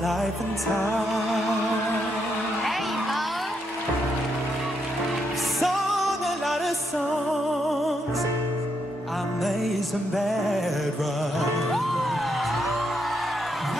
life and time. There you Sung a lot of songs. I made some bad runs.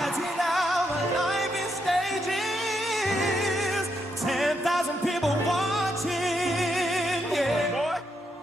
Acting out my life in stages. 10,000 people watching. Yeah.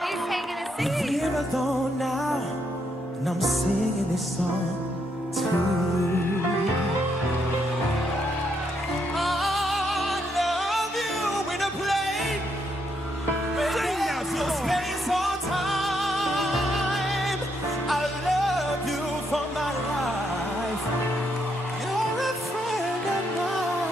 He's taking a I'm here alone now, and I'm singing this song too. I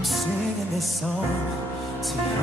I'm singing this song to you.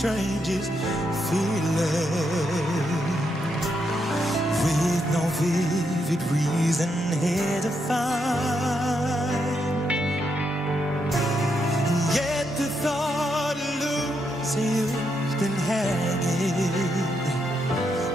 Strangest feeling. With no vivid reason here to find. And Yet the thought of losing you's been hanging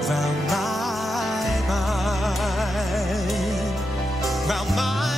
Round my mind. Round my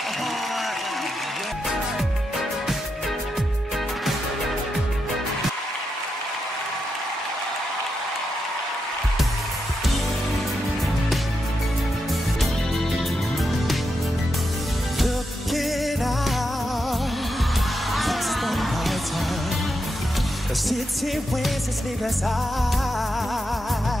night The city winds its sleepless eye.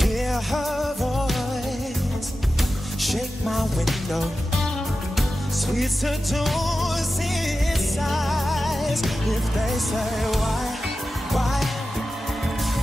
Hear her voice shake my window. Sweet seducing sighs. If they say why, why?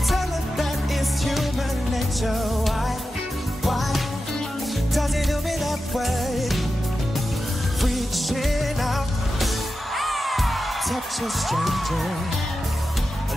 Tell her that it's human nature. Why, why? Does it do me that way? Reaching out, touch a stranger.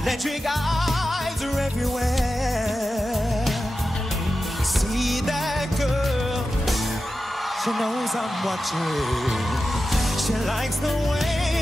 Electric eyes are everywhere. See that girl? She knows I'm watching. She likes the way.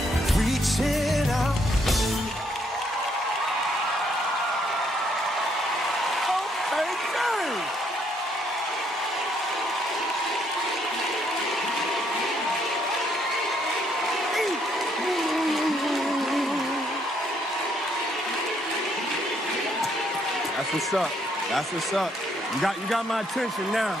That's what's up. That's what's up. You got, you got my attention now.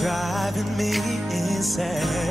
Driving me insane.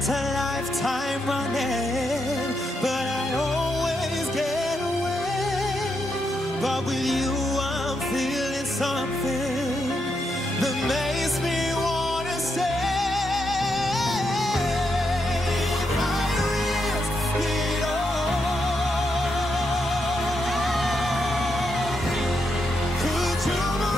spent a lifetime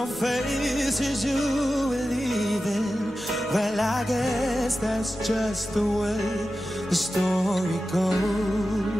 your face is you leaving. Well, I guess that's just the way the story goes.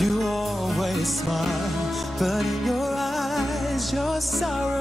You always smile, but in your eyes, your sorrow.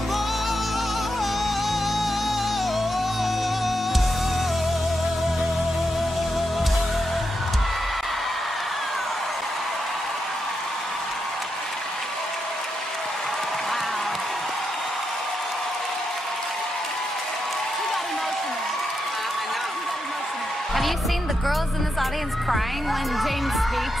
Have you seen the girls in this audience crying when James speaks?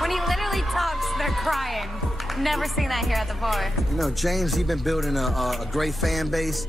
When he literally talks, they're crying. Never seen that here at the bar. You know, James, he's been building a, a great fan base.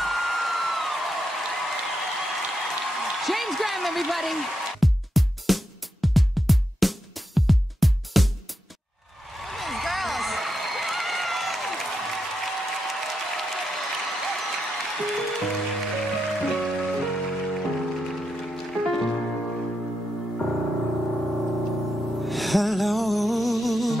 Hello,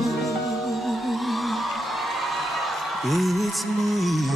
it's me.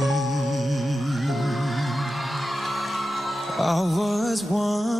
I was one.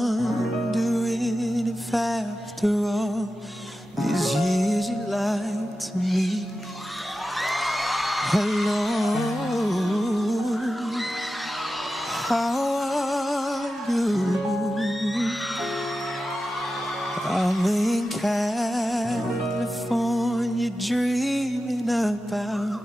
About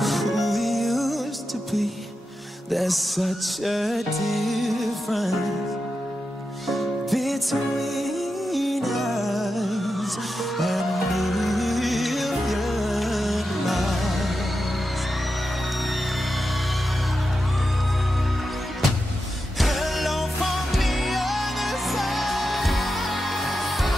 who we used to be. There's such a difference between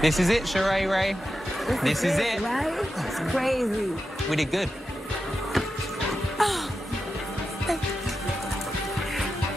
This is it, Sharaya. This is it. Right? It's crazy. We did good. Oh,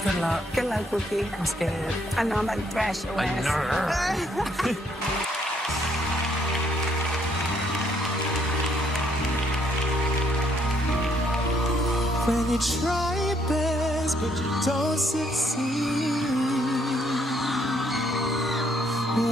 good luck. Good luck, Cookie. I'm scared. I know I'm about to thrash your ass. When you try your best, but you don't succeed.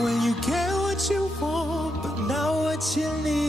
When you get what you want, but not what you need.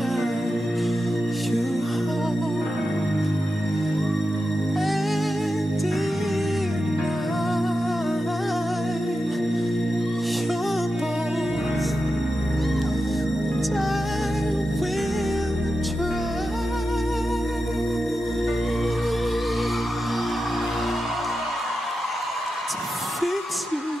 Fix you.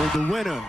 And the winner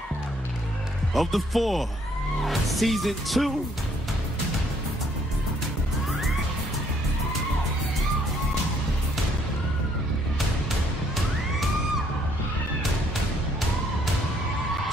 of the four, season two,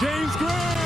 James Graham.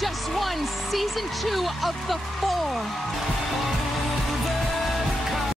Just won season two of The Four.